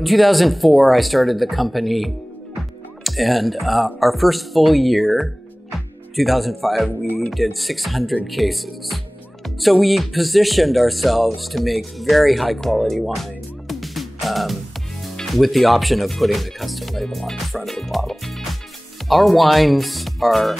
In 2004, I started the company, and uh, our first full year, 2005, we did 600 cases. So we positioned ourselves to make very high quality wine um, with the option of putting the custom label on the front of the bottle. Our wines are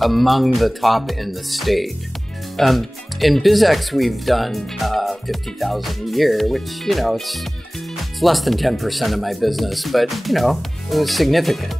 among the top in the state. Um, in BizX, we've done uh, 50,000 a year, which, you know, it's, it's less than 10% of my business, but, you know, it was significant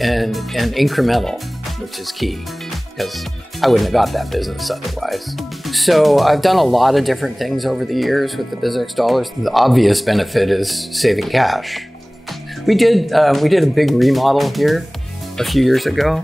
and, and incremental, which is key because I wouldn't have got that business otherwise. So I've done a lot of different things over the years with the BizX dollars. The obvious benefit is saving cash. We did, uh, we did a big remodel here a few years ago.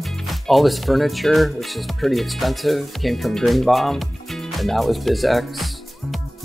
All this furniture, which is pretty expensive, came from Greenbaum, and that was BizX.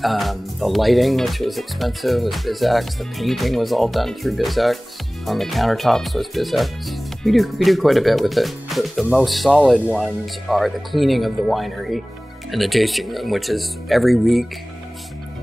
Um, the lighting, which was expensive, was BizX. The painting was all done through BizX. On the countertops was BizX. We do, we do quite a bit with it. The, the most solid ones are the cleaning of the winery and the tasting room, which is every week.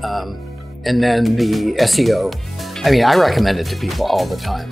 Um, and then the SEO. I mean, I recommend it to people all the time.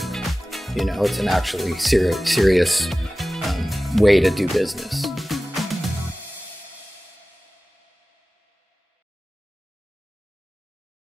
You know, it's an actually serious, serious um, way to do business.